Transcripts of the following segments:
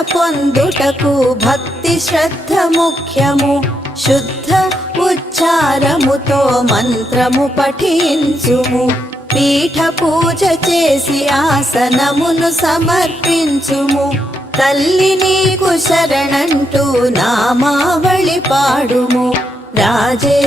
పొందుటకు భక్తి శ్రద్ధ ముఖ్యము. శుద్ధ ఉచ్చారముతో మంత్రము పఠించుము. పీఠ పూజ చేసి ఆసనమును సమర్పించుము. తల్లి నీకు శరణంటూ నామావళి పా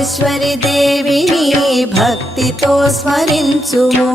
రాజేశ్వరి దేవిని భక్తితో స్మరించుము.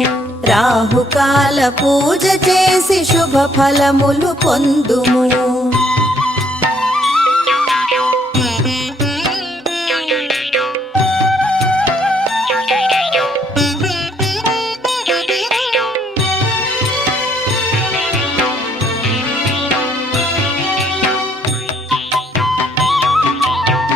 రాహుకాల పూజ చేసి శుభ ఫలములు పొందుము.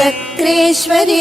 शक्रेश्वरि